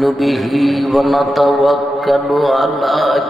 به ونتوكل عليه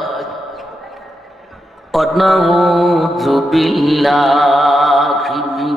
ونعوذ بالله من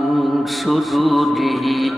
شرور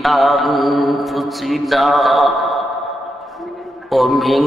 أنفسنا ومن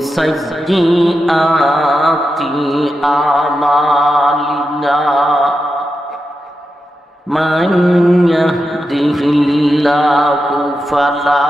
سيئات أعمالنا من يهده الله فلا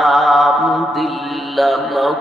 مضل له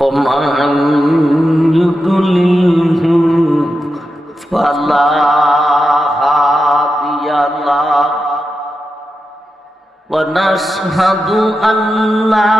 ومن يضلله فلا هادي له ونشهد أن لا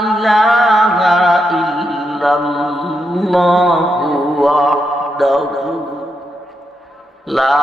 إله إلا الله وحده لا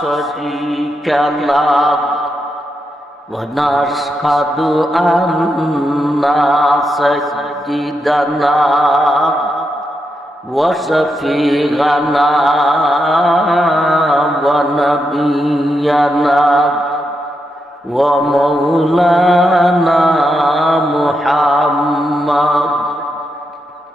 شريك له ونشهد أن سيدنا وشفيعنا ونبينا ومولانا محمد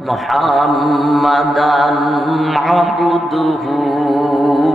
محمدا عبده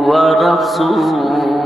ورسوله.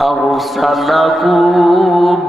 أرسله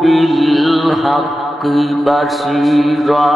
بالحق بشيرا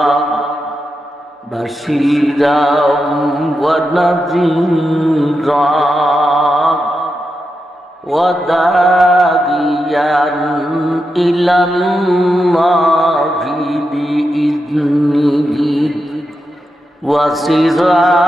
بشيرا ونذيرا وداعيا إلى الله وسراجا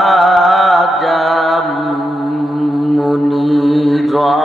منيرا.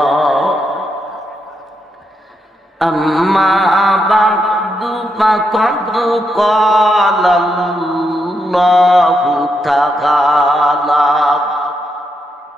أما بعد فقد قال الله تعالى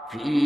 في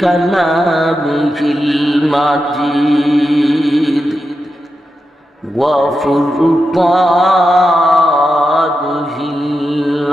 كلامه المجيد. وفرقانه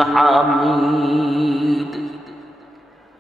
الحميد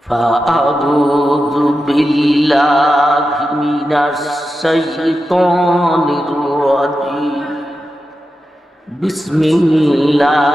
فأعوذ بالله من الشيطان الرجيم. بسم الله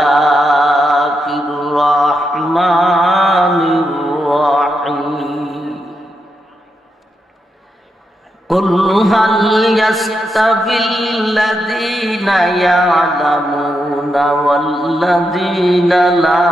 الرحمن الرحيم. قل هل يستوي الذين يعلمون والذين لا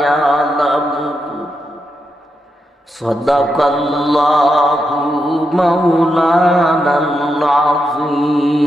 يعلمون؟ صدق الله مولانا العظيم.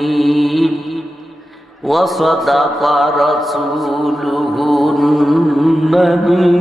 وصدق رسوله النبي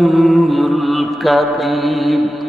الكريم.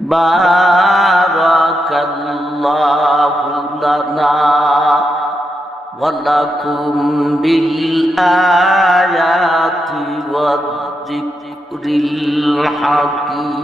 بارك الله لنا ولكم بالآيات والذكر الحكيم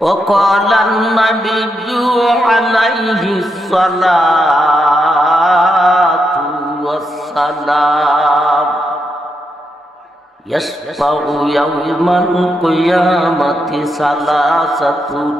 وقال النبي عليه الصلاة والسلام يشفع يوم القيامة ثلاثة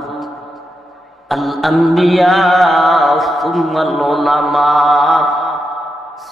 الأنبياء ثم العلماء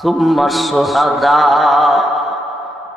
ثم الشهداء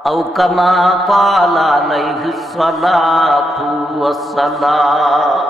أو كما قال عليه الصلاة والسلام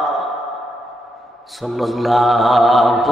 صلى الله على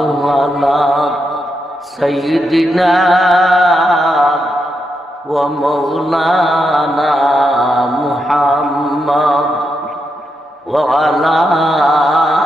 سيدنا ومولانا محمد وعلى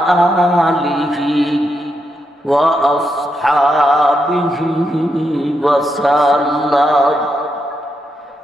آله وأصحابه وسلم.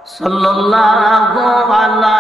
صلى الله على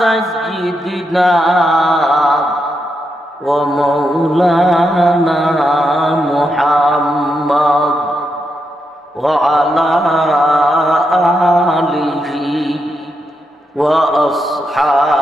سيدنا ومولانا محمد وعلى آله وأصحابه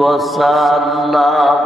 وسلم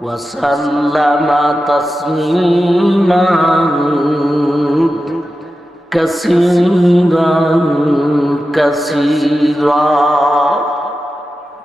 وسلم تسليما كثيرا كثيرا.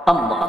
الله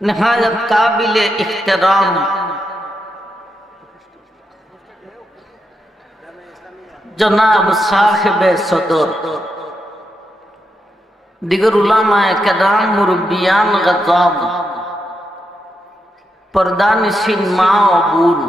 نهایت قابل احترام. জনাব সাহেবে সদর। দিগর উলামায় কেদাম মুরব্বিয়ান গজাম প্রদান সিং মা ও বোন,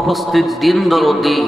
উপস্থিত দিন দরদি,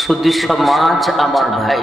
সুদী সমাজ আমার ভাই।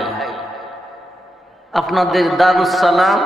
আপনাদের দারুসালাম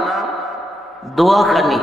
দোয়াখানি,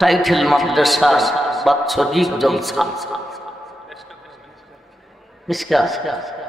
টাইটেল মাদ্রাসা বাৎসরিক জলসা।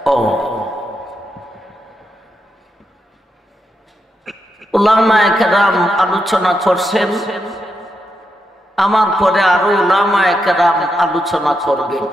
ও। উলামা একরাম আলোচনা করছেন। আমার পরে আরও উলামা একরাম আলোচনা করবেন।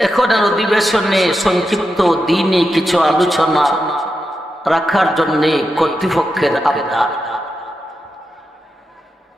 এখনের অধিবেশনে সংক্ষিপ্ত দিনে কিছু আলোচনা রাখার জন্য কর্তৃপক্ষের আবেদন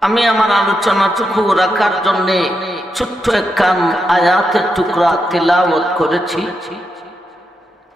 আমি আমার আলোচনাটুকু রাখার জন্য ছোট্ট একখান আয়াতের টুকরা তিলাওয়াত করেছি।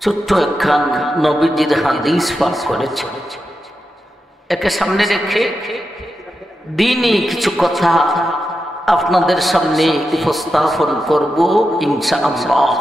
ছোট্ট একখান নবীজির হাদিস পাঠ করেছি। একে সামনে রেখে দিনই কিছু কথা আপনাদের সামনে উপস্থাপন করব, ইনশাআল্লাহ।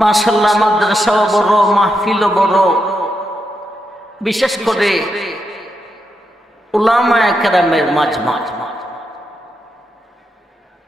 মাশাল্লাহ মাদ্রাসাও বড়, মাহফিলও বড়। বিশেষ করে উলামা একরামের মাঝ মাঝ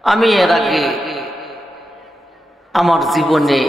আমি এর আগে আমার জীবনে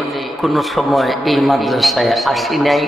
কোনো সময় এই মাদ্রাসায় আসি নাই।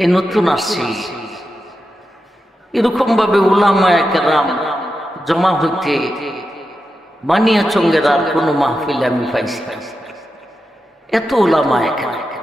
এই নতুন আসছি এরকম ভাবে উলামা একরাম জমা হইতে বানিয়া চঙ্গের আর কোনো মাহফিল আমি পাইছি এত উলামা একরাম।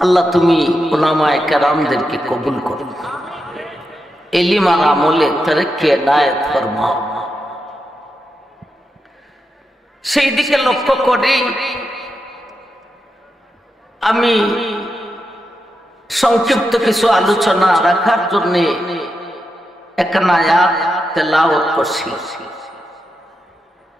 আল্লাহ তুমি ওলামা একরামদেরকে কবুল করো। এলিম আর আমলে তারেকে নায়ত ফরমাও। সেই দিকে লক্ষ্য করে আমি সংক্ষিপ্ত কিছু আলোচনা রাখার জন্য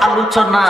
আলোচনা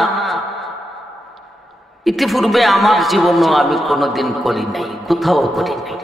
ইতিপূর্বে আমার জীবনও আমি কোনোদিন করি নাই, কোথাও করি নাই।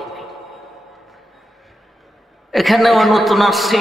এখানেও নতুন আসছি।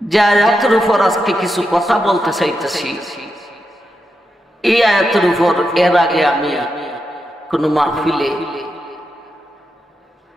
যে আয়াতের উপর আজকে কিছু কথা বলতে চাইতেছি, এই আয়াতের উপর এর আগে আমি কোনো মাহফিলে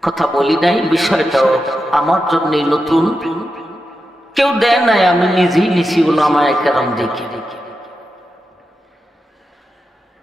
কথা বলি নাই, বিষয়টাও আমার জন্য নতুন। কেউ দেয় নাই, আমি নিজেই নিছি ওলামায় কেরাম দেখে।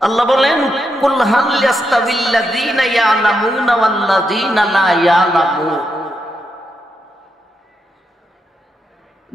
আল্লাহ বলেন, কুল হাল ইয়াস্তাবিল্লাযীনা ইয়ালামুনা ওয়াল্লাযীনা লা ইয়ালামুন।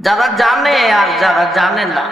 যারা জানে আর যারা জানে না,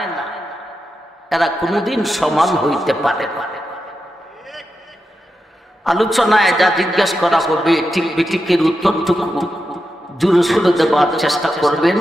এরা কোনোদিন সমান হইতে পারে আলোচনায় যা জিজ্ঞাসা করা হবে, ঠিক বিটিকের উত্তরটুকু জুড়ে সুরে দেবার চেষ্টা করবেন।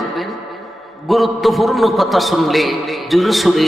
গুরুত্বপূর্ণ কথা শুনলে জুড়ে সুরে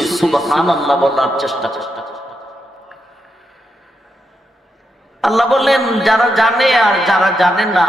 আল্লাহ বলার চেষ্টা চেষ্টা আল্লাহ বললেন, যারা জানে আর যারা জানে না,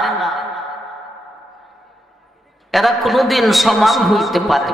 এরা কোনোদিন সমান হইতে পারে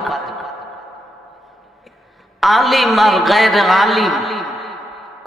আলিম আর গায়ের আলিম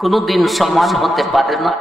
কোনোদিন সমান হতে পারে না।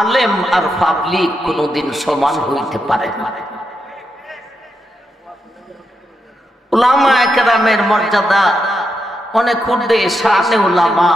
আলেম আর পাবলিক কোনোদিন সমান হইতে পারে না। উলামা একরামের মর্যাদা অনেক উর্দে শানে উলামা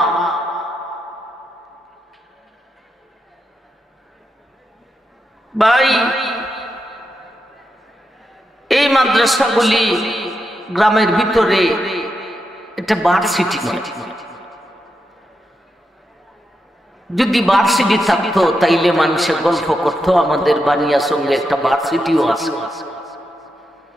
ভাই, এই মাদ্রাসাগুলি গ্রামের ভিতরে এটা ভার্সিটি নয়। যদি ভার্সিটি থাকতো, তাইলে মানুষের গল্প করতো, আমাদের বানিয়ার সঙ্গে একটা ভার্সিটিও আছে।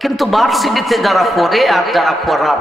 কিন্তু ভার্সিটিতে যারা পড়ে আর যারা পড়ার,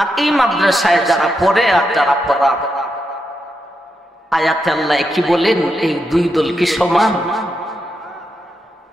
আর এই মাদ্রাসায় যারা পড়ে আর যারা পড়ার আয়াতে আল্লাহ কি বলেন, এই দুই দল কি সমান?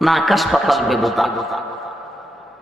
না, আকাশ পাতাল ব্যবধান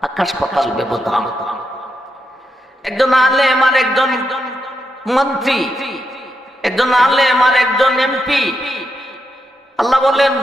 আকাশ পাতাল ব্যবধান একজন আলে আমার একজন মন্ত্রী, একজন আলে আমার একজন এমপি। আল্লাহ বলেন,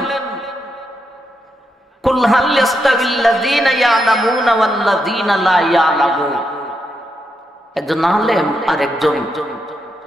কুল হাল ইয়াস্তাবিল্লাযীনা ইয়ালামুনা ওয়াল্লাযীনা লা ইয়ালামুন। একজন আলেম আর একজন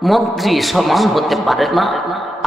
মন্ত্রী সমান হতে পারে না।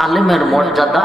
আলেমের মর্যাদা,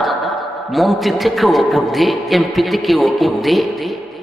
মন্ত্রী থেকেও ঊর্ধ্বে, এমপি থেকেও ঊর্ধ্বে,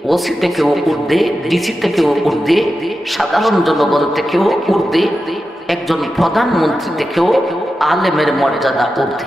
ওসি থেকেও ঊর্ধ্বে, ডিসি থেকেও ঊর্ধ্বে, সাধারণ জনগণ থেকেও ঊর্ধ্বে, একজন প্রধানমন্ত্রী থেকেও আলেমের মর্যাদা ঊর্ধ্বে।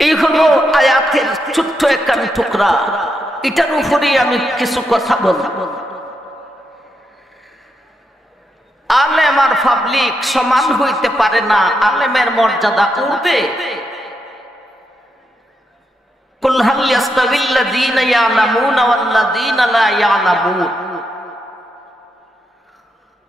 এই হলো আয়াতের ছোট্ট একখান টুকরা। এটার উপরেই আমি কিছু কথা বলব। আলেম আর পাবলিক সমান হইতে পারে না, আলেমের মর্যাদা ইয়ালামুন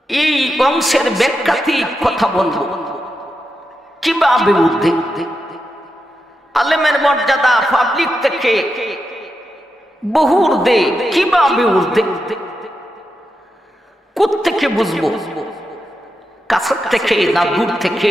এই অংশের কথা আলেমের মর্যাদা পাবলিক থেকে বহু উর্ধে কীভাবে উর্ধে বুঝব বুঝব? কাছের থেকে না দূর থেকে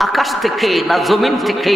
আকাশ থেকে না জমিন থেকে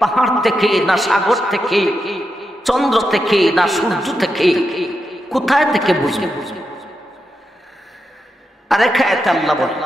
পাহাড় থেকে না সাগর থেকে চন্দ্র থেকে না সূর্য থেকে কোথায় থেকে বুঝবো আরে খায়তে আল্লাহ বলে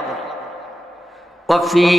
وفي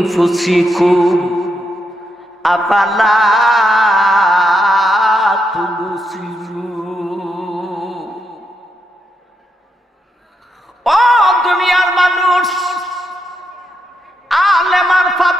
أنفسكم أفلا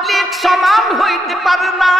পাবলিক সমান হইতে পারে না।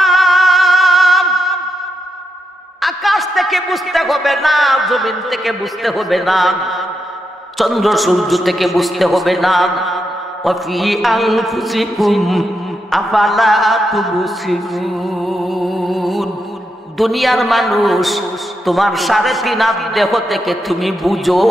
আকাশ থেকে বুঝতে হবে না, জমিন থেকে বুঝতে হবে না, চন্দ্র সূর্য থেকে বুঝতে হবে না। দুনিয়ার মানুষ, তোমার সাড়ে তিন হাত দেহ থেকে তুমি বুঝো।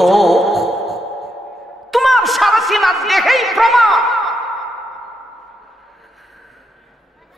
তোমার সাড়ে তিন হাত দেখেই প্রমাণ।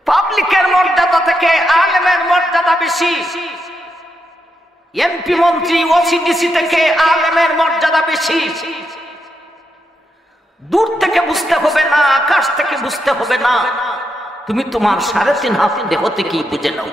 পাবলিকের মর্যাদা থেকে আলেমের মর্যাদা বেশি। এমপি মন্ত্রী ওসিডিসি থেকে আলেমের মর্যাদা বেশি। দূর থেকে বুঝতে হবে না, আকাশ থেকে বুঝতে হবে না। তুমি তোমার সাড়ে তিন হাত দেহ থেকেই বুঝে নাও?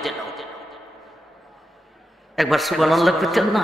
একবার সুবান আল্লাহ পেতেন না,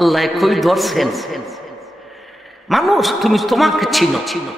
আল্লাহ কই ধরছেন? মানুষ, তুমি তোমাকে চিনো চিনো।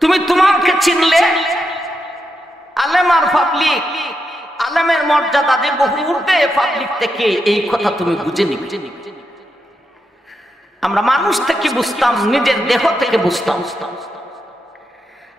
তুমি তোমাকে চিনলে? আলেম আর পাবলিক আলেমের মর্যাদা যে বহু উর্ধে পাবলিক থেকে এই কথা তুমি বুঝে নিবে। আমরা মানুষ থেকে বুঝতাম, নিজের দেহ থেকে বুঝতাম।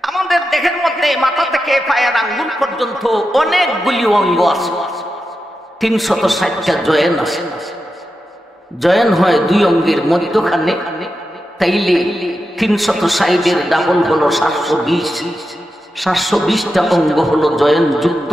আমাদের দেহের মধ্যে মাথা থেকে পায়ের আঙ্গুল পর্যন্ত অনেকগুলি অঙ্গ আছে। তিনশত ষাটটা জয়েন আছে। জয়েন হয় দুই অঙ্গের মধ্যখানে। তাইলে তিনশত সাইডের ডাবল হলো সাতশো বিশ। সাতশো বিশটা অঙ্গ হলো জয়েন যুক্ত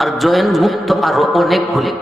আর জয়েন মুক্ত আরও অনেকগুলি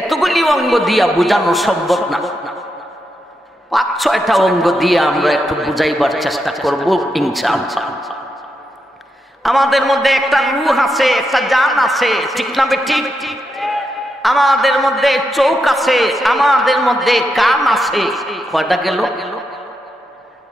এতগুলি অঙ্গ দিয়া বোঝানো সম্ভব না। পাঁচ ছয়টা অঙ্গ দিয়ে আমরা একটু বুঝাইবার চেষ্টা করব আমাদের মধ্যে একটা রুহ আছে, একটা জান আছে, ঠিক না ঠিক আমাদের মধ্যে চৌক আছে, আমাদের মধ্যে কান আছে। কয়টা গেল?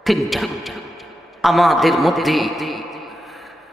তিনটা। আমাদের মধ্যে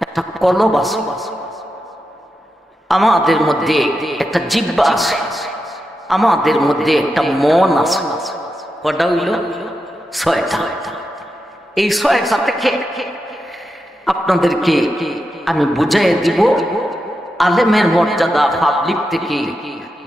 একটা কলব আছে। আমাদের মধ্যে একটা জিব্বা আছে। আমাদের মধ্যে একটা মন আছে। কটা হইল? ছয়টা। এই ছয়টা থেকে আপনাদেরকে আমি বুঝাই দিব, আলেমের মর্যাদা পাবলিক থেকে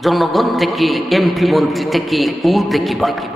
জনগণ থেকে এমপি মন্ত্রী থেকে উর থেকে বাকি।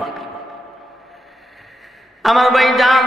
আমার ভাই যান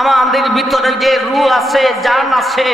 আমাদের ভিতরে যে রু আছে, জান আছে,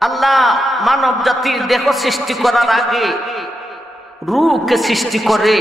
আল্লাহ মানব জাতির দেহ সৃষ্টি করার আগে রুকে সৃষ্টি করে,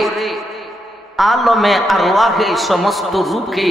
আলমে আর ওয়াহে সমস্ত রূপকে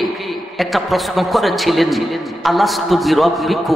একটা প্রশ্ন করেছিলেন, আলাস্তু বিরব্বিকু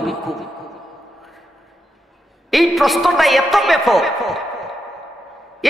এই প্রশ্নটা এত ব্যাপক।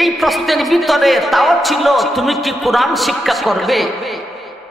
এই প্রশ্নের ভিতরে তাও ছিল, তুমি কি কোরআন শিক্ষা করবে?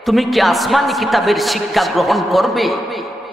তুমি কি আসমানি কিতাবের শিক্ষা গ্রহণ করবে?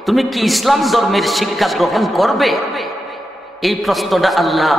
তুমি কি ইসলাম ধর্মের শিক্ষা গ্রহণ করবে? এই প্রশ্নটা আল্লাহ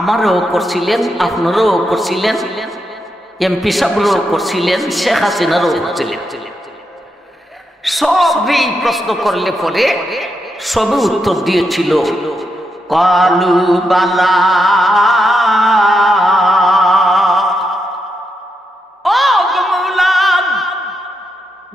আমারও করছিলেন, আপনারও করছিলেন এমপি সাহেবরাও করছিলেন, শেখ হাসিনারও করছিলেন। সবই প্রশ্ন করলে পরে সবই উত্তর দিয়েছিল। কালু قالوا بلى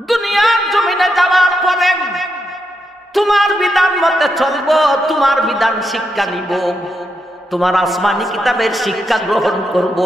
দুনিয়ার জমিনে যাওয়ার পরে তোমার বিধান মতে চলব, তোমার বিধান শিক্ষা নিব, তোমার আসমানি কিতাবের শিক্ষা গ্রহণ করব,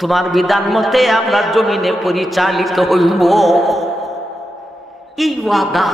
তোমার বিধান মতে আমরা জমিনে পরিচালিত হইব। এই ওয়াদা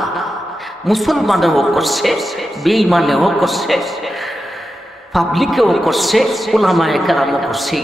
মুসলমানেও করছে বেইমানেও করছে, পাবলিকেও করছে ওলামায়ে কেরামও করছে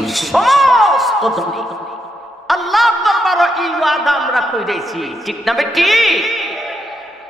আল্লাহ দরবারও এই ওয়াদা আমরা কইরেছি, ঠিক না বেটি?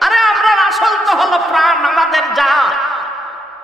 আরে আমরা আসল তো হলো প্রাণ, আমাদের যা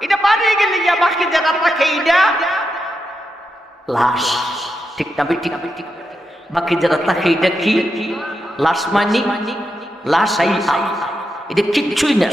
এটা বাড়িয়ে গেলে গিয়া বাকি যারা থাকে এইটা লাশ, ঠিক না বেটি? বাকি যারা থাকে এটা কি? লাশ মানি? লাশ আই এটা কিচ্ছুই না।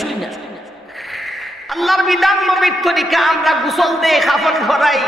আল্লাহর বিধান নবীর তরিকা আমরা গোসল দিয়ে কাফন ভরাই,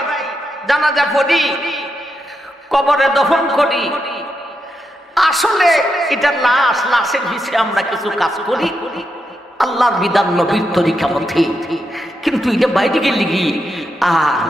জানাজা পড়ি, কবরে দফন করি। আসলে এটা লাশ, লাশের বিষয়ে আমরা কিছু কাজ করি। আল্লাহর বিধান নবীর তরিকা মধ্যে কিন্তু এটা বাইরে গেলে কি? আর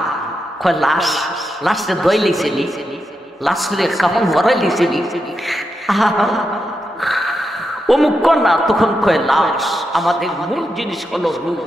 কয় লাশ, লাশে দই লিছেনি লাশলে কাপড় ভরাই লিছেনি অমুক না, তখন কয় লাশ। আমাদের মূল জিনিস হলো রূপ।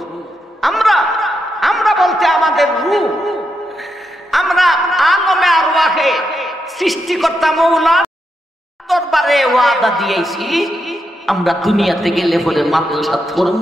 আমরা আমরা বলতে আমাদের রূপ। আমরা আলমে আর ওয়াকে সৃষ্টিকর্তা মৌলা দরবারে ওয়াদা দিয়েছি, আমরা দুনিয়াতে গেলে পরে মাদ্রাসা ধর্ম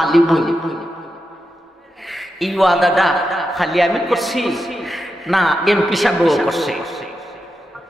আলিম হইলে এই ওয়াদাটা খালি আমি করছি না এমপি সাহেবও করছে।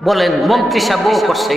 বলেন মন্ত্রী সাহেবও করছে।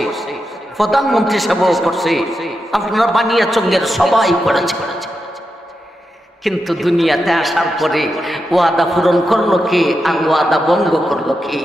প্রধানমন্ত্রী সাহেবও করছে। আপনারা বানিয়া চঙ্গের সবাই করেছে কিন্তু দুনিয়াতে আসার পরে ওয়াদা পূরণ করল কে আর ওয়াদা ভঙ্গ করল কে?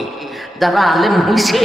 যারা আলেম হইছে,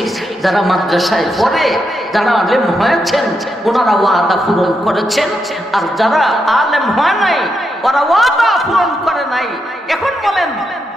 যারা মাদ্রাসায় পড়ে, যারা আলেম হয়েছেন, ওনারা ওয়াদা পূরণ করেছেন। আর যারা আলেম হয় নাই, ওরা ওয়াদা পূরণ করে নাই। এখন বলেন,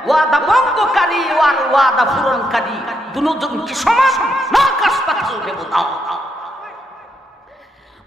ওয়াদা ভঙ্গকারী আর ওয়াদা পূরণকারী দুজন কি সমান? না কাজ দেবতা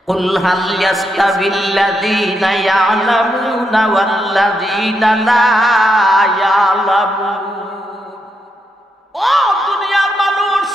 قل هل يستوي الذين يعلمون والذين لا يعلمون ও দুনিয়ার মানুষ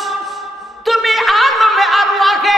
তুমি আলমে আল্লাহকে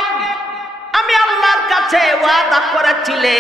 আমি আল্লাহর কাছে ওয়াদা করেছিলে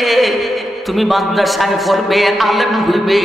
তুমি মাদ্রাসায় পড়বে আলেম হইবে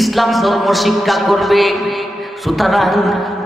ইসলাম ধর্ম শিক্ষা করবে সুতরাং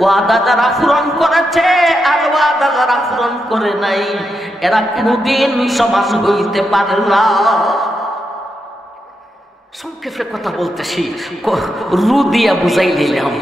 ওয়াদা যারা পূরণ করেছে আর ওয়াদা যারা পূরণ করে নাই, এরা কোনদিন সমাজ হইতে পারে না। সংক্ষেপে কথা বলতেছি রু দিয়া বুঝাই দিলাম।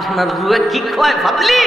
আপনার রুয়ে কি কয় ভাবলি?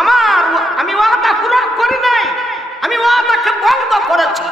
আমার আমি ওয়াদা পূরণ করি নাই, আমি ওয়াদাকে বন্ধ করেছি।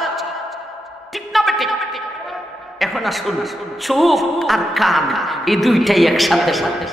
ঠিক না বেটি? এখন আসুন চোখ আর কান, এই দুইটাই একসাথে। সাথে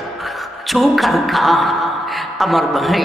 চোখ আর আমার ভাই,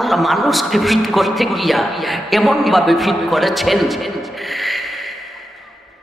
আল্লাহ মানুষকে ফিট করতে গিয়া এমন ভাবে ফিট করেছেন।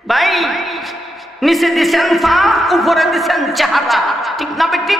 ভাই, নিচে দিছেন পা, উপরে দিছেন চেহারা। ঠিক না বেটি?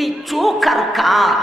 এই চোখ আর কান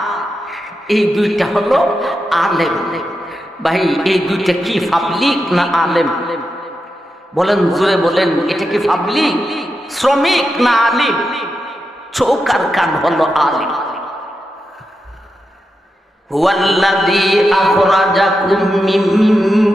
এই দুইটা হলো আলেম। ভাই, এই দুইটা কি পাবলিক না আলেম? বলেন, জোরে বলেন, এটা কি পাবলিক, শ্রমিক না আলিম? চোখ আর কান হলো আলিম هو الذي أخرجكم من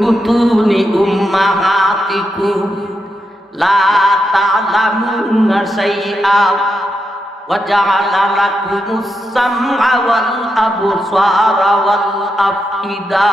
بطون أمهاتكم لا تعلمون شيئا وجعل لكم السمع والأبصار والأفئدة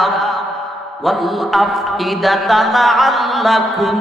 والأفئدة لعلكم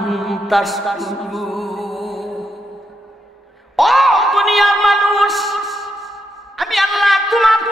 تشكرون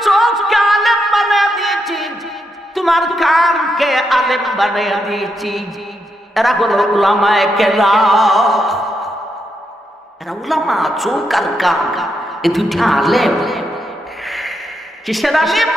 চোখকে আলেম বানিয়ে দিয়েছি। তোমার আলেম বানিয়ে দিয়েছি। এরা উলামায়ে কেরাম। এরা উলামা, চোখ কান এ দুটা আলেম। কিসের আলেম?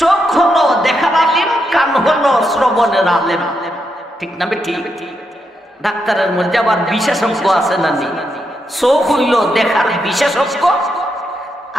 চোখ হলো দেখার আলেম, কান হলো শ্রবণের আলেম। ঠিক না ঠিক ডাক্তারের মধ্যে আবার বিশেষজ্ঞ আছে না নেই? চোখ হইল দেখার বিশেষজ্ঞ।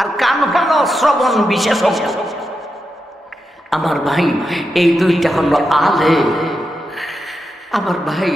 আর কান হলো শ্রবণ বিশেষজ্ঞ। আমার ভাই, এই দুইটা হলো আলে। আমার ভাই,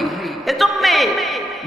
এজন্য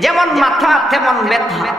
যেমন মাথা তেমন ব্যথা।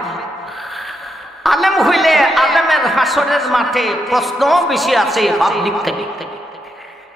আলেম হইলে আলেমের হাসরের মাঠে প্রশ্ন বেশি আছে পাবলিক থেকে।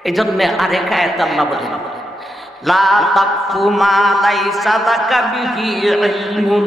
এই জন্য আরেক আয়াত আল্লাহ বলেন, লা তাকফু মা লাইসা ইলমুন।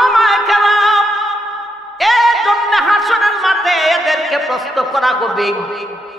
হাসনের মাঠে এদেরকে প্রশ্ন করা হবে।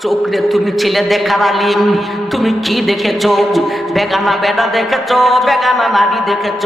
চোখরে তুমি ছিলে দেখার আলিম, তুমি কি দেখেছ? বেগানা বেডা দেখেছ, বেগানা নারী দেখেছ?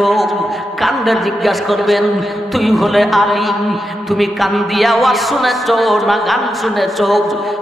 কান্দে জিজ্ঞাসা করবেন, তুই হলে আলিম, তুমি কান দিয়া ওয়াজ শুনেছো না গান শুনেছো?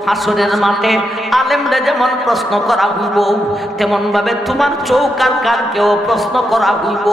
হাসনের মাঠে আলেমরে যেমন প্রশ্ন করা হইব তেমন ভাবে তোমার চৌকার কানকেও প্রশ্ন করা হইব।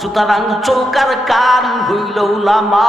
সুতরাং চৌকার কান হইল উলামা?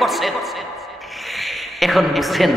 কোথায় এখন বুঝছেন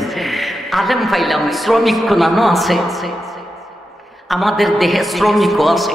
আলেম পাইলাম শ্রমিক কোনানো আছে। আমাদের দেহে শ্রমিকও আছে।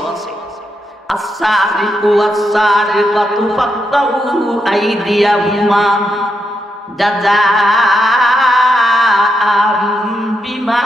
বিমা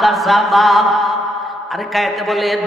কাসাবা। আরে কায়াতে বলেন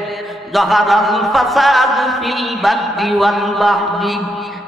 জহারাল ফাসাদ ফিল বাদি ওয়াল বাহরি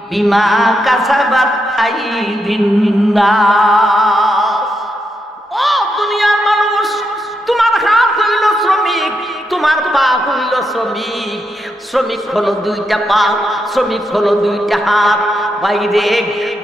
বিমা কাসাবাত আইদিন নাস তোমার পা হইল শ্রমিক। শ্রমিক হলো দুইটা পা, শ্রমিক হলো দুইটা হাত। বাইরে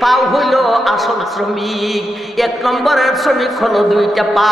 পাও হইল আসল শ্রমিক। এক নম্বরের শ্রমিক হলো দুইটা পা,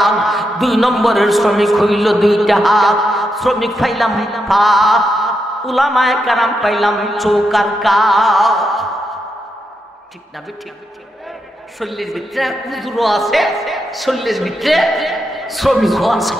দুই নম্বরের শ্রমিক হইল দুইটা হাত। শ্রমিক পাইলাম পা, উলামায় কারাম পাইলাম চৌকার কাজ ঠিক না ঠিক শরীরের ভিতরে উজুরও আছে, শরীরের ভিতরে শ্রমিকও আছে।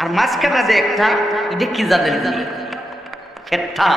আর মাঝখানে যে একটা, এটা কি জানেন ফেটটা।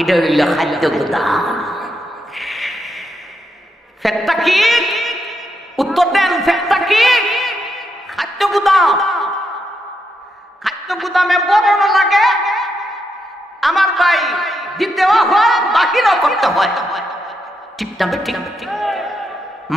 এটা হইল খাদ্য গুদাম। ফেটটা কি? উত্তর দেন, ফেটটা কি? খাদ্য গুদাম। খাদ্য গুদামে বড় লাগে। আমার ভাই দিতেও হয়, বাকিরও করতে হয়। ঠিক না ঠিক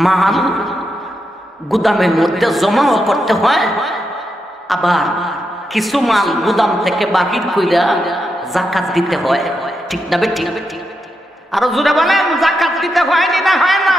মাল গুদামের মধ্যে জমাও করতে হয়, আবার কিছু মাল গুদাম থেকে বাকির কইরা জাকাত দিতে হয়। ঠিক না ঠিক আরও জোরে বলেন, জাকাত দিতে হয়নি না হয় না?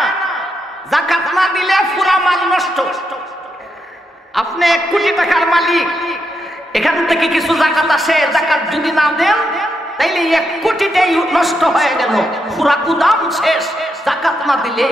জাকাত না দিলে পুরা মাল নষ্ট। আপনি এক কোটি টাকার মালিক। এখান থেকে কিছু জাকাত আসে, জাকাত যদি না দেন, তাইলে এক কোটিটাই নষ্ট হয়ে গেল। পুরা গুদাম শেষ। জাকাত না দিলে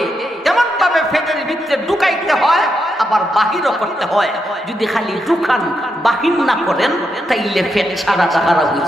এমন ভাবে ফেটের ভিতরে ঢুকাইতে হয়, আবার বাহিরও করতে হয়। যদি খালি ঢুকান, বাহির না করেন, তাইলে ফেট সারা টাকারা যাবে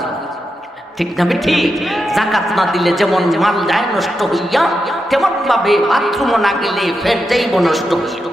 ঠিক না ঠিক জাকাত না দিলে যেমন মাল যায় নষ্ট হইয়া তেমন ভাবে বাথরুম না গেলে ফেট যাইব নষ্ট হইয়া।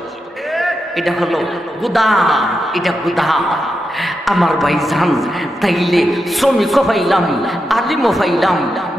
এটা হলো গুদাম এটা গুদাম আমার ভাই জান তাইলে শ্রমিকও পাইলাম আলিমও পাইলাম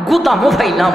গুদামও পাইলাম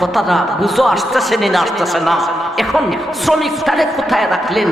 কথাটা বুঝো আসতেছে না আসতেছে না এখন শ্রমিক তারে কোথায় রাখলেন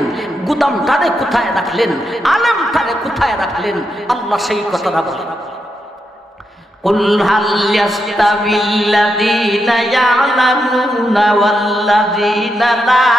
গুদাম তারে কোথায় রাখলেন আলেম তারে কোথায় রাখলেন আল্লাহ সেই কথাটা বলেন قل هل يستوي الذين يعلمون والذين لا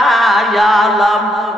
يعلمون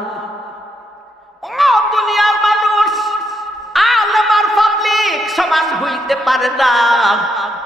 সমান হইতে পারে না।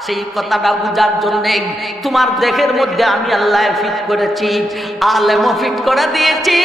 সেই কথাটা বুঝার জন্য তোমার দেহের মধ্যে আমি আল্লাহ ফিট করেছি, আলেমও ফিট করে দিয়েছি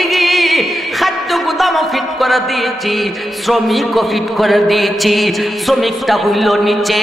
খাদ্য গুদামও ফিট করে দিয়েছি, শ্রমিকও ফিট করে দিয়েছি, শ্রমিকটা হইল নিচে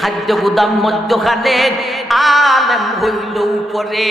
খাদ্য গুদাম মধ্যখানে আলেম হইল উপরে।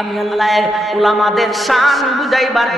আমি আল্লাহ ওলামাদের শান বুঝাইবার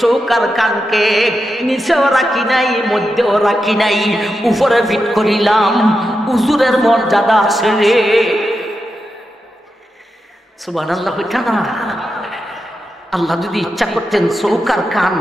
চৌকার কানকে নিচেও রাখি নাই, মধ্যেও রাখি নাই। উপরে ফিট করিলাম উজুরের মর্যাদা আছে রে। সুবহানাল্লাহ, হইতা না? আল্লাহ যদি ইচ্ছা করতেন চৌকার কান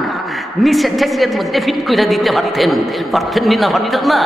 নিচে ঠেকের মধ্যে ফিট করে দিতে পারতেন। পারতেন না পারতেন না?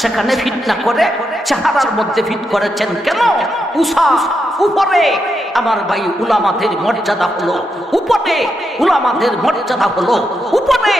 সেখানে ফিট না করে চেহারার মধ্যে ফিট করেছেন কেন? উষা! উপরে। আমার ভাই উলামাদের মর্যাদা হলো উপরে। উলামাদের মর্যাদা হলো উপরে।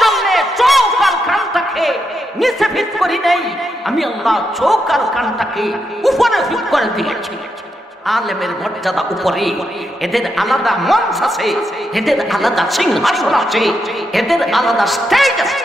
জন্যে চৌকার কানটাকে নিচে করি নাই। আমি চৌকার কানটাকে উপরে উপরে। আলাদা আলাদা আলাদা স্টেজ আছে।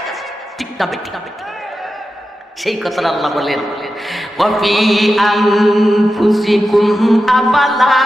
না বেটি সেই কথাটা আল্লাহ বলেন ওয়াফি আনফুসিকুম আফালা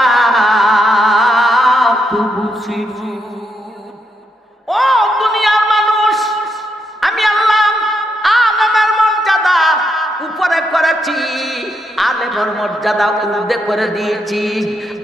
আলেমের মর্যাদা উর্দে করে দিয়েছি।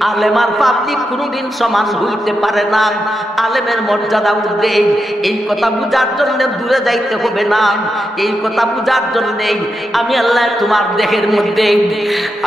আলেম আর পাবলিক কোনোদিন সমান হইতে পারে না। আলেমের মর্যাদা উর্দে। এই কথা বুঝার জন্য দূরে যাইতে হবে না। এই কথা বুঝার জন্য আমি আল্লাহ তোমার দেহের মধ্যে,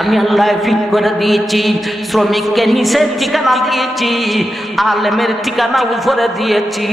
আমি আল্লাহ ফিট করে দিয়েছি। শ্রমিককে নিচের ঠিকানা দিয়েছি। আলেমের ঠিকানা উপরে দিয়েছি।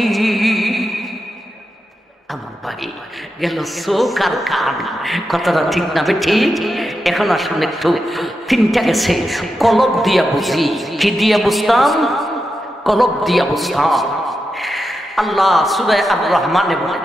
আমার ভাই গেল চোখ আর কান। কথাটা ঠিক না ঠিক? এখন আসুন একটু। তিনটা গেছে। কলক দিয়া বুঝি। কি দিয়া বুঝতাম? কলক দিয়া বুঝতাম। আল্লাহ সুরায় আর রহমানে বলে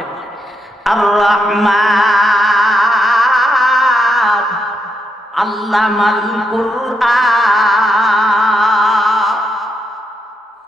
আর রহমান আল্লামাল কুরআন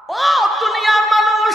ও দুনিয়ার মানুষ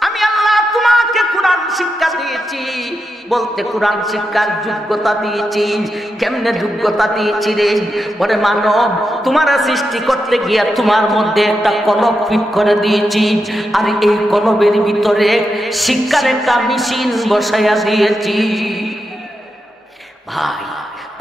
আমি আল্লাহ তোমাকে কোরআন শিক্ষা দিয়েছি, বলতে কোরআন শিক্ষার যোগ্যতা দিয়েছি। কেমনে যোগ্যতা দিয়েছি রে? ওরে মানব, তোমার সৃষ্টি করতে গিয়া তোমার মধ্যে একটা কলব ফিট করে দিয়েছি। আর এই কলবের ভিতরে শিক্ষার একটা মেশিন বসাইয়া দিয়েছি। ভাই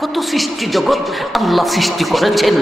কত সৃষ্টি জগৎ আল্লাহ সৃষ্টি করেছেন।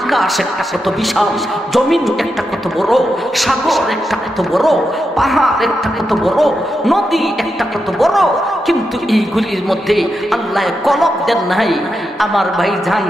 আকাশ একটা কত বিশাল, জমিন একটা কত বড়, সাগর একটা কত বড়, পাহাড় একটা কত বড়, নদী একটা কত বড়। কিন্তু এইগুলির মধ্যে আল্লাহ কলক দেন নাই। আমার ভাই যান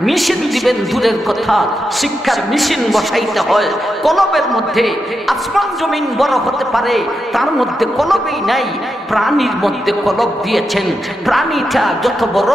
মেশিন দিবেন দূরের কথা, শিক্ষার মেশিন বসাইতে হয়। কলবের মধ্যে আসমান জমিন বড় হতে পারে, তার মধ্যে কলবেই নাই। প্রাণীর মধ্যে কলব দিয়েছেন। প্রাণীটা যত বড়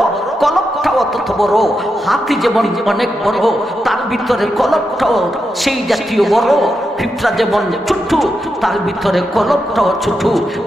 কলবটাও তত বড়। হাতি যেমন অনেক বড়, তার ভিতরে কলবটাও সেই জাতীয় বড়। পিঁপড়া যেমন ছোট তার ভিতরে কলবটাও ছোট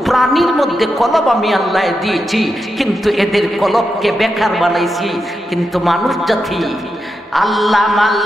প্রাণীর মধ্যে কলব আমি আল্লাহ দিয়েছি, কিন্তু এদের কলবকে বেকার বানাইছি। কিন্তু মানুষ জাতি, আল্লাহ মাল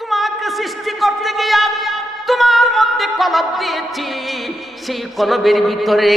তোমাকে সৃষ্টি করতে গিয়া তোমার মধ্যে কলব দিয়েছি। সেই কলবের ভিতরে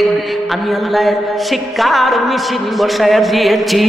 আমি আল্লাহ শিক্ষার মেশিন বসায়া দিয়েছি।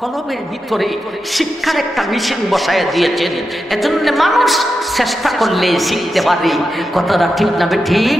কলবের ভিতরে শিক্ষার একটা মেশিন বসায়া দিয়েছেন। এজন্য মানুষ চেষ্টা করলে শিখতে পারে। কথাটা ঠিক না ঠিক?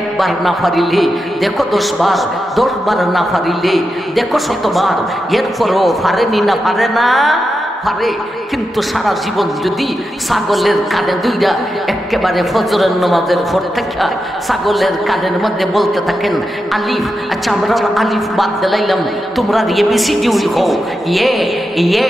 একবার না পারিলে, দেখো দশবার দশবার না পারিলে, দেখো শতবার, এরপরও পারেনি না, পারে না? পারে, কিন্তু সারা জীবন যদি ছাগলের কানে দুইটা একেবারে ফজরের নমাজের পর থেকে ছাগলের কানের মধ্যে বলতে থাকেন, আলিফ আচ্ছা আমরা আলিফ বাদ দিলাইলাম, তোমরা ইয়ে বেশি জিউই হো ইয়ে ইয়ে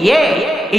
ইয়ে।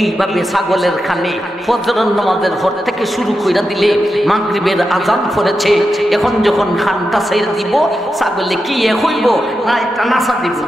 এইভাবে ছাগলের খানে ফজরের নামাজের পর থেকে শুরু কইরা দিলে মাগরিবের আজান পড়েছে এখন যখন খানটা ছেড়ে দিব, ছাগলে কি এ হইব? না একটা নাসা দিব।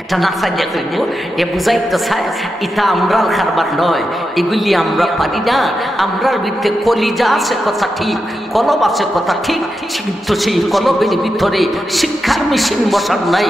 একটা নাসাই দিয়ে কইব, এ বুঝাইতে চায় এটা আমরার খারবার নয়, এগুলি আমরা পারি না। আমরার ভিতরে কলিজা আছে কথা ঠিক কলব আছে কথা ঠিক, কিন্তু সেই কলবের ভিতরে শিক্ষার মেশিন বসার নাই।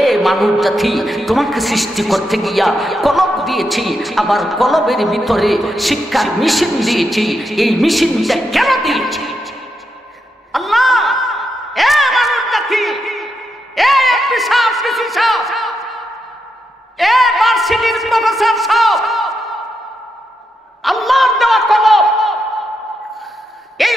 এ মানুষ জাতি, তোমাকে সৃষ্টি করতে গিয়া কলব দিয়েছি, আবার কলবের ভিতরে শিক্ষার মেশিন দিয়েছি। এই মেশিনটা কেন দিয়েছি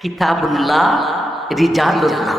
কিতাবুল্লাহ রিজালুল্লাহ।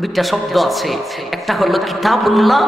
দুইটা শব্দ আছে। একটা হলো কিতাবুল্লাহ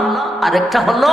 আর একটা হলো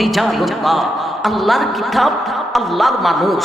রিজালুল্লাহ আল্লাহর কিতাব আল্লাহর মানুষ,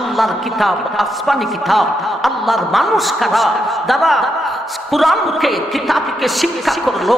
আল্লাহর কিতাব আসমানি কিতাব, আল্লাহর মানুষ কারা? যারা কোরআনকে, কিতাবকে শিক্ষা করল,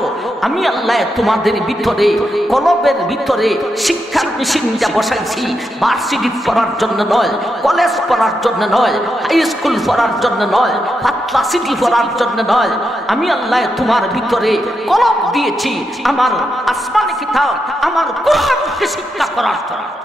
আমি আল্লাহ তোমাদের ভিতরে, কলবের ভিতরে শিক্ষার মেশিনটা বসাইছি, ভার্সিটি পড়ার জন্য নয়, কলেজ পড়ার জন্য নয়, হাই স্কুল পড়ার জন্য নয়, পাতলা সিটি পড়ার জন্য নয়, আমি আল্লাহ তোমার ভিতরে কলব দিয়েছি, আমার আসমানি কিতাব, আমার কোরআনকে শিক্ষা করার জন্য।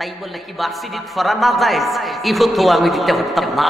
তাই বলে কি ভার্সিটিত পড়া না যায়? এই ফতুয়া আমি দিতে পারতাম না।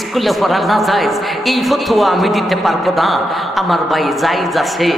স্কুলে পড়া না যায়। এই ফতুয়া আমি দিতে পারব না। আমার ভাই জায়েজ আছে।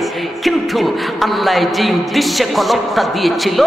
কিন্তু আল্লাহ যে উদ্দেশ্যে কলমটা দিয়েছিল,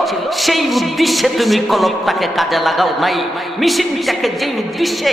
সেই উদ্দেশ্যে তুমি কলমটাকে কাজে লাগাও নাই। মেশিনটাকে যে উদ্দেশ্যে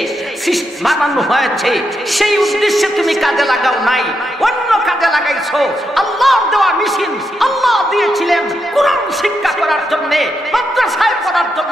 বানানো হয়েছে, সেই উদ্দেশ্যে তুমি কাজে লাগাও নাই। অন্য কাজে লাগাইছো। আল্লাহর দেওয়া মেশিন আল্লাহ দিয়েছিলেন। কোরআন শিক্ষা করার জন্য, মাদ্রাসায় পড়ার জন্য।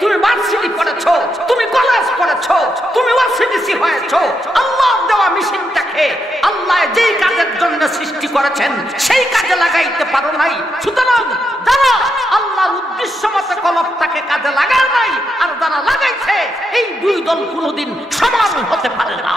তুমি ভার্সিটি পড়েছো তুমি কলেজ পড়েছো তুমি ওয়াসিডিসি হয়েছো আল্লাহ দেওয়া মেশিনটাকে আল্লাহ যেই কাজের জন্য সৃষ্টি করেছেন সেই কাজে লাগাইতে পারো নাই সুতরাং যারা আল্লাহর উদ্দেশ্য মতো কলপটাকে কাজে লাগায় নাই আর যারা লাগাইছে এই দুই দল কোনোদিন সমান হতে পারে না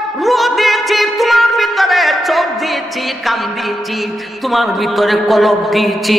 তোমার ভিতরে কলব দিয়েছি।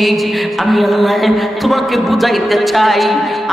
আমি আল্লাহ তোমাকে বুঝাইতে চাই,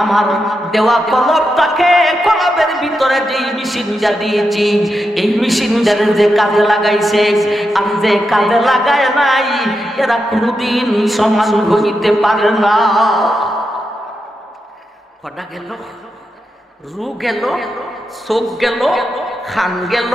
আমার দেওয়া কলবটাকে কলবের ভিতরে যে মেশিনটা দিয়েছি, এই মেশিনটারে যে কাজে লাগাইছে, আর যে কাজে লাগায় নাই, এরা কোনোদিন সমান হইতে পারে না। কটা গেল? রু গেল, চোখ গেল খান গেল,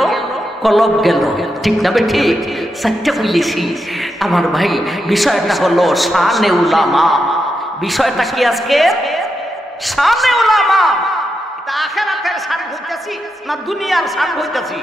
কলব গেল। ঠিক না ঠিক? সত্য বলেছি। আমার ভাই, বিষয়টা হলো শানে উলামা। বিষয়টা কি আজকে? শানে উলামা। এটা আখেরাতের শান হইতাছি না দুনিয়ার শান হইতাছি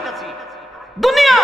দুনিয়া!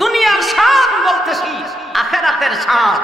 দুনিয়ার শান বলতেছি, আখেরাতের শান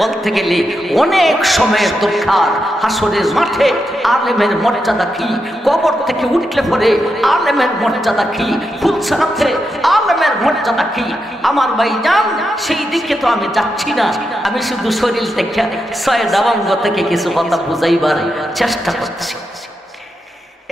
বলতে গেলে অনেক সময়ের দরকার হাসরের মাঠে আলেমের মর্যাদা কি? কবর থেকে উঠলে পরে আলেমের মর্যাদা কি? ফুলসারাতে আলেমের মর্যাদা কি? আমার ভাই যান সেই দিকে তো আমি যাচ্ছি না। আমি শুধু শরীর দেখে ছয় দাবাঙ্গ থেকে কিছু কথা বুঝাইবার চেষ্টা করছি।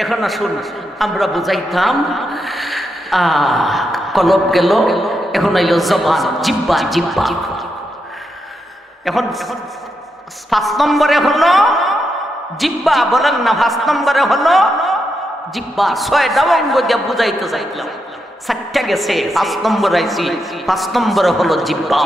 এখন আসুন, আমরা বুঝাইতাম আহ, কলব গেল, এখন আইলো জবান, জিব্বা জিব্বা। এখন পাঁচ নম্বরে হলো, জিব্বা বলেন না পাঁচ নম্বরে হলো, জিব্বা ছয়টা অঙ্গ দিয়ে বুঝাইতে চাইলাম। চারটা গেছে পাঁচ নম্বর আইছি পাঁচ নম্বরে হলো জিব্বা।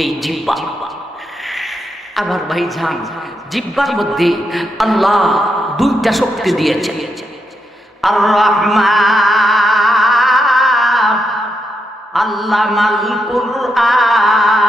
এই জিব্বা। আমার ভাই যান জিব্বার মধ্যে আল্লাহ দুইটা শক্তি দিয়েছে। আর রহমান আল্লাহ মাল কুরআন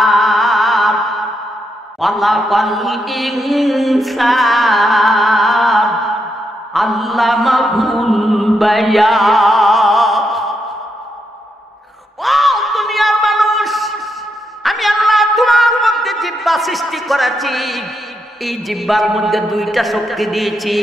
খলাকাল ইনসান, আল্লামাহুল বায়ান। ও মানুষ, আমি আল্লাহ তোমার মধ্যে জিব্বা সৃষ্টি করেছি। এই জিব্বার মধ্যে দুইটা শক্তি দিয়েছি,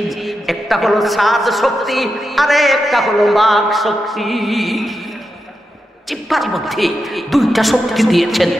একটা হলো সাজ শক্তি আরে একটা হলো বাঘ শক্তি। জিব্বার মধ্যে দুইটা শক্তি দিয়েছেন।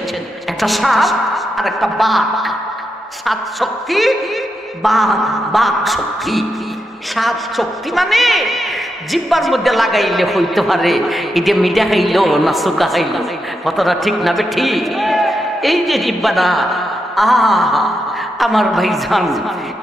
একটা সাপ আর একটা বাঘ। সাত শক্তি, বাঘ বাঘ শক্তি। সাত শক্তি মানে জিব্বার মধ্যে লাগাইলে হইতে পারে। এটা মিঠা খাইলো না সুকা খাইলো, কথাটা ঠিক না ঠিক? এই যে জিব্বাটা, আহা, আমার ভাই জান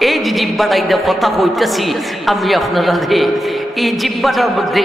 এই যে জিব্বাটা এটা কথা কইতেছি, আমি আপনারা এই জিব্বাটার মধ্যে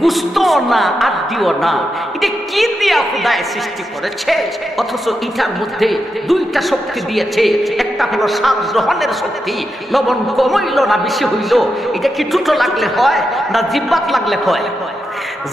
গুস্ত না আদিও না। এটা কি দিয়া খুদায় সৃষ্টি করেছে? অথচ ইটার মধ্যে দুইটা শক্তি দিয়েছে। একটা হলো স্বাদ গ্রহণের শক্তি। লবণ কমইল না, বেশি হইল। এটা কি টুটো লাগলে হয়, না জিব্বাত লাগলে হয়?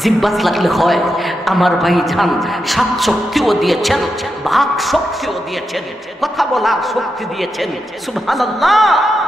জিব্বাত লাগলে হয়, আমার ভাই জান সাত শক্তিও দিয়েছেন, বাক শক্তিও দিয়েছেন, কথা বলার শক্তি দিয়েছেন। সুবহানাল্লাহ,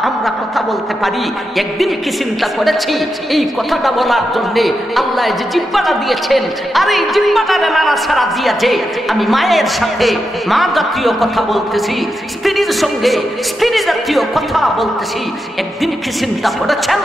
আমরা কথা বলতে পারি, একদিন কি চিন্তা করেছি? এই কথাটা বলার জন্য আল্লাহ যে জিব্বাটা দিয়েছেন, আর এই জিব্বাটারে নানা সারা দিয়েছে। আমি মায়ের সাথে মা জাতীয় কথা বলতেছি, স্ত্রীর সঙ্গে স্ত্রী জাতীয় কথা বলতেছি। একদিন কি চিন্তা করেছেন?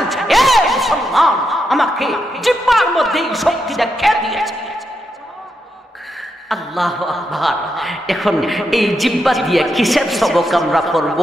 আমাকে জিব্বার মধ্যে এই শক্তিটা কে দিয়েছে? আল্লাহ আকবার। এখন এই জিব্বা দিয়ে কিসের সবক আমরা পড়ব?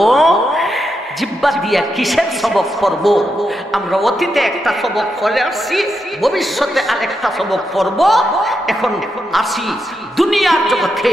জিব্বা দিয়া কিসের সবক পড়ব আমরা অতীতে একটা সবক করে আসছি, ভবিষ্যতে আর একটা সবক পড়ব এখন আসি দুনিয়ার জগতে।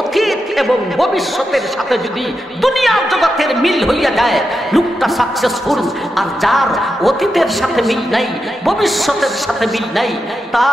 অতীত এবং ভবিষ্যতের সাথে যদি দুনিয়ার জগতের মিল হইয়া যায়, লোকটা সাকসেসফুল আর যার অতীতের সাথে মিল নাই, ভবিষ্যতের সাথে মিল নাই তা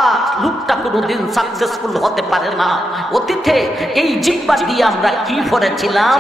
লোকটা কোনোদিন সাকসেসফুল হতে পারে না। অতীতে এই জিব্বা দিয়ে আমরা কি করেছিলাম?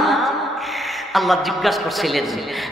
আল্লাহ জিজ্ঞাসা করছিলেন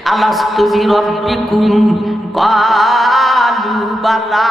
আলাস তুমি রব্বিকুম? কালু বালা।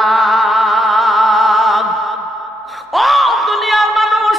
ও দুনিয়ার মানুষ,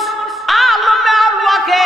আলমে আল্লাহকে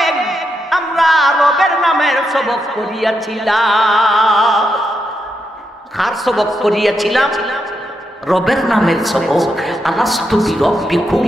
আমরা রবের নামের সবক করিয়াছিলাম। কার সবক করিয়াছিলাম? রবের নামের সবক। আলাস্তুবি রব্বিকুম?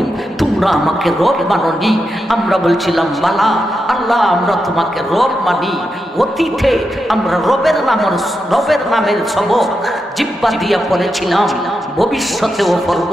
তোমরা আমাকে রব মাননি। আমরা বলছিলাম, বালা, আল্লাহ, আমরা তোমাকে রব মানি। অতীতে আমরা রবের নামের রবের নামের সবক জিব্বা দিয়া পড়েছিলাম। ভবিষ্যতেও পড়ব।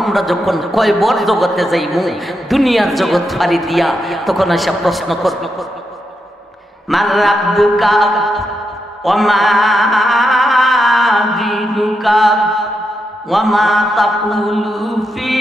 আমরা যখন কয় বর জগতে যাইব দুনিয়ার জগৎ ফারি দিয়া তখন এসে প্রশ্ন করব। মার রাব্বুকা ওমা দিনুকা ওমা তাকুলু ফী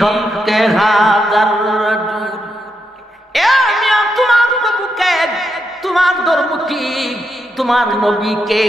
ঘন্টে হাজার তোমার প্রভুকে, তোমার ধর্ম কি তোমার নবীকে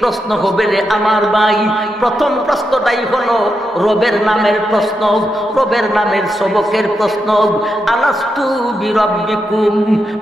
প্রশ্ন হবে রে আমার ভাই। প্রথম প্রশ্নটাই হলো, রবের নামের প্রশ্ন, রবের নামের সবকের প্রশ্ন। আলাস্তু বিরব্বিকুম,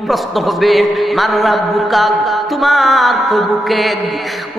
প্রশ্ন হবে, মার বুকা তোমার প্রভুকে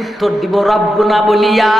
উত্তর দিব রাব্বু না বলিয়া।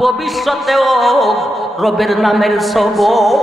ভবিষ্যতেও রবের নামের সবক।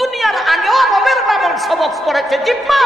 দুনিয়ার আগেও রবের নামের সবক পড়েছে জিব্বা।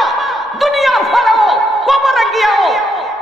দুনিয়ার ফলেও, কবরে গিয়েও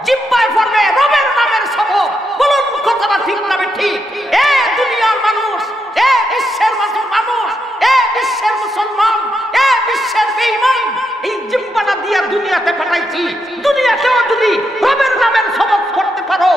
জিব্বায় পড়বে রবের নামের সবক। বলুন, কথাটা ঠিক না ঠিক? এ দুনিয়ার মানুষ, এ বিশ্বের মানুষ, এ বিশ্বের মুসলমান, এ বিশ্বের বেঈমান। এই জিব্বাটা দিয়া দুনিয়াতে পাঠাইছি। দুনিয়াতেও যদি রবের নামের সবক পড়তে পারো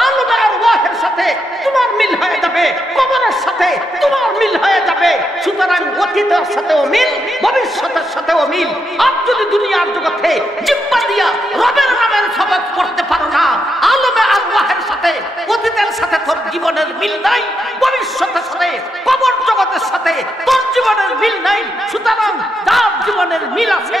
আলমে আরওয়াহের সাথে, তোমার মিল হয়ে যাবে, কবরের সাথে, তোমার মিল হয়ে যাবে। সুতরাং অতীতের সাথেও মিল, ভবিষ্যতের সাথেও মিল। আর যদি দুনিয়ার জগতে জিব্বা দিয়া রবের নামের সবক পড়তে পারো না, আলমে আল্লাহের সাথে, অতীতের সাথে তোর জীবনের মিল নাই, ভবিষ্যতের সাথে, কবর জগতের সাথে তোর জীবনের মিল নাই। সুতরাং যার জীবনের মিল আছে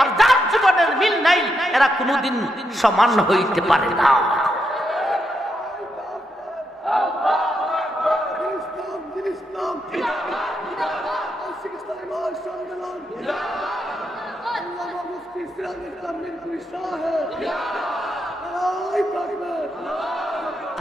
আর যার জীবনের মিল নাই, এরা কোনোদিন সমান হইতে পারে না।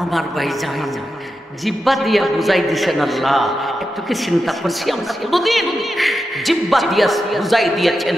আমার ভাই জানা জিব্বা দিয়া বুঝাই দিছেন আল্লাহ একটু কি চিন্তা করছি আমরা কোনদিন। জিব্বা দিয়া বুঝাই দিয়েছেন,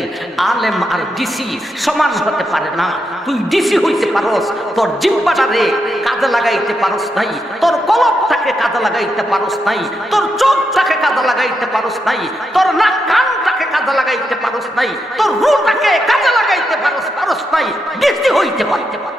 আলেম আর ডিসি সমান হতে পারে না। তুই ডিসি হইতে পারস, তোর জিব্বাটা রে কাজে লাগাইতে পারস নাই, তোর কলপটাকে কাজে লাগাইতে পারস নাই, তোর চোখটাকে কাজে লাগাইতে পারস নাই, তোর নাক কানটাকে কাজে লাগাইতে পারস নাই, তোর রুটাকে কাজে লাগাইতে পারস পারস নাই, ডিসি হইতে পারতে পারে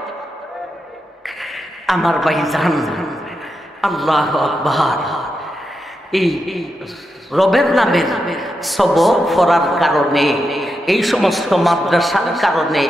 আমার ভাই জান আল্লাহ আকবার। এই রবের নামের সব পড়ার কারণে, এই সমস্ত মাদ্রাসার কারণে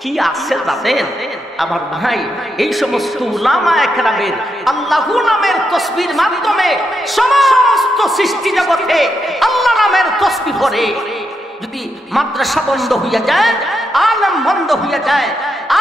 কি আছে জানেন? আমার ভাই, এই সমস্ত উলামা একরামের আল্লাহ নামের তসবির মাধ্যমে সমস্ত সৃষ্টি জগতে আল্লাহ নামের তসবি করে যদি মাদ্রাসা বন্ধ হইয়া যায় আলম বন্ধ হইয়া যায়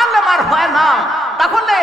আলম আর হয় না তাহলে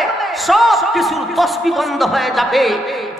সব কিছুর তসবি বন্ধ হয়ে যাবে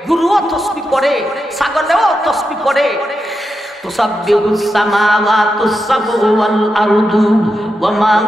গুরুও তসবি পড়ে ছাগলেও তসবি পড়ে تسبح السماوات السبع والأرض ومن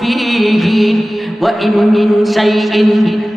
فيه وإن من شيء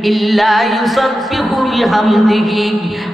إلا يسبح بحمده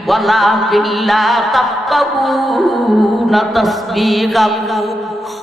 ولكن لا تفقهون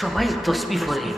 সবাই তসবি করে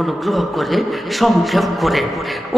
অনুগ্রহ করে সংক্ষেপ করে।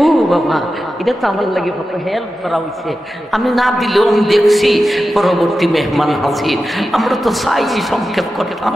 ও বাবা, এটা তো আমার লাগে হেল্প করা হয়েছে আমি না দিলেও আমি দেখছি পরবর্তী মেহমান হাজির। আমরা তো চাই সংক্ষেপ করতাম,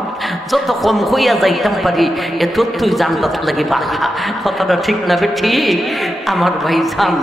যত কম হইয়া যাইতাম পারি, এ তুই জানতে লাগে বাড়া। কথাটা ঠিক না ঠিক? আমার ভাই জান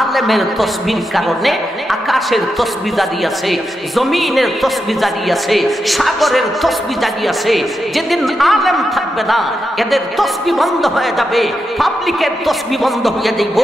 আলেমের তসবির কারণে আকাশের তসবি জারি আছে, জমিনের তসবি জারি আছে, সাগরের তসবি জারি আছে। যেদিন আলেম থাকবে না। এদের তসবি বন্ধ হয়ে যাবে। পাবলিকের তসবি বন্ধ হয়ে দেব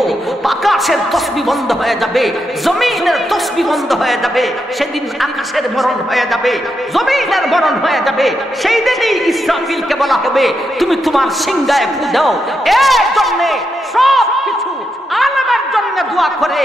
আকাশের তসবি বন্ধ হয়ে যাবে। জমিনের তসবি বন্ধ হয়ে যাবে। সেদিন আকাশের মরণ হয়ে যাবে। জমিনের মরণ হয়ে যাবে। সেই দিনই ইসরাফিলকে বলা হবে, তুমি তোমার সিংহায় ফু দাও। এই জন্যে সব কিছু আনাবার জন্য দোয়া করে।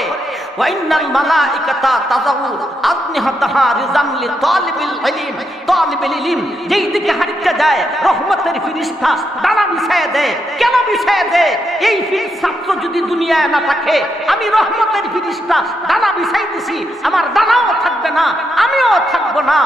ওয়াইনাল মালাইকাতা তাযাউ আজনিহাতাহা রিজাম লি তালিবিল ইলম তালিবিল ইলম, যেই দিকে হাঁটতে যায়, রহমতের ফেরেশতা দানা বিছায় দেয় কেন বিছায় দেয় এই ফির ছাত্র যদি দুনিয়ায় না থাকে, আমি রহমতের ফেরেশতা দানা বিছাই দিছি, আমার দানাও থাকবে না, আমিও থাকব না।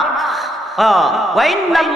ওয়াইনাল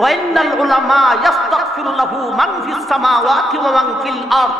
ওয়াইনাল উলামা ইস্তাগফিরু লাহু মান ফিস সামাওয়াতি ওয়া মান ফিল আরদ।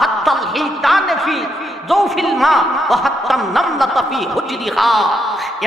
حتى الحيتان في جوف الماء وحتى النملة في حجرها.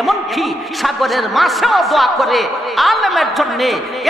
এমনকি সাগরের মাছেও দোয়া করে আলমের জন্য,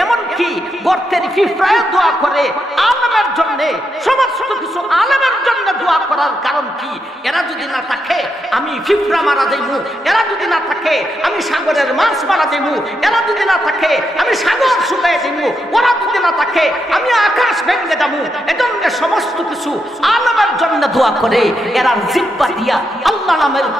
এমনকি গর্তের ফিফরায় দোয়া করে আলমের জন্য, সমস্ত কিছু আলমের জন্য দোয়া করার কারণ কি? এরা যদি না থাকে, আমি ফিফরা মারা যাইব এরা যদি না থাকে, আমি সাগরের মাছ মারা যাইব এরা যদি না থাকে, আমি সাগর শুকাই যাইব ওরা যদি না থাকে, আমি আকাশ ভেঙে যাব এজন্য সমস্ত কিছু আলমের জন্য দোয়া করে। এরা জিব্বা দিয়া আল্লাহ নামের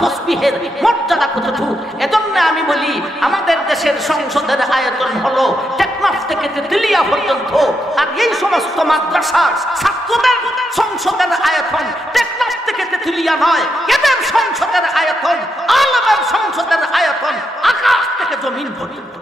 তসবিহের মর্যাদা কতটুকু? এজন্য আমি বলি, আমাদের দেশের সংসদের আয়তন হলো টেকনাফ থেকে তেতুলিয়া পর্যন্ত। আর এই সমস্ত মাদ্রাসার ছাত্রদের সংসদের আয়তন টেকনাফ থেকে তেতুলিয়া নয়, এদের সংসদের আয়তন, আলমের সংসদের আয়তন আকাশ থেকে জমিন পর্যন্ত।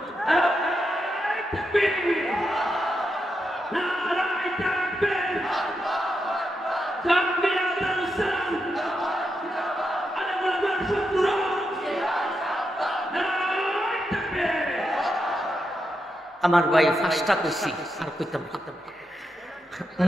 আমার ভাই ফার্স্টটা কইছি আর কইতাম।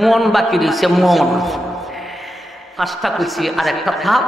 মন বাকি রয়েছে মন। ফার্স্টটা কইছি আর একটা থাপ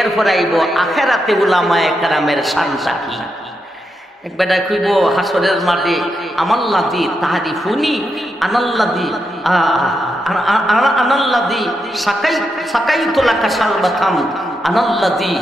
এরপরে আইব আখেরাতে উলামায়ে কেরামের শানটা কি একবেটা কইব, হাসরের মাঠে, আমাল্লাদি তাহারিফুনি, আনাল্লাদি আনাল্লাদি সাকাই সাকাই তোলাকা সালবাতাম আনাল্লাদি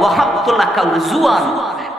ওয়াহাবতুলাকা উজুয়ান।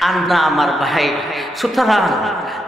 আর আমার ভাই। সুতরাং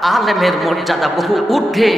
আলেমের মর্যাদা বহু ঊর্ধ্বে।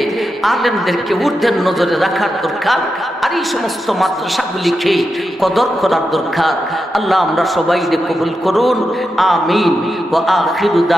আলেমদেরকে ঊর্ধ্বের নজরে রাখার দরকার। আর এই সমস্ত মাদ্রাসাগুলিকে কদর করার দরকার। আল্লাহ আমরা সবাই কবুল করুন। আমিন। ও আখির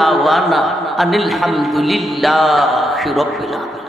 আনিল হামদুলিল্লাহ রাব্বিল আলামিন।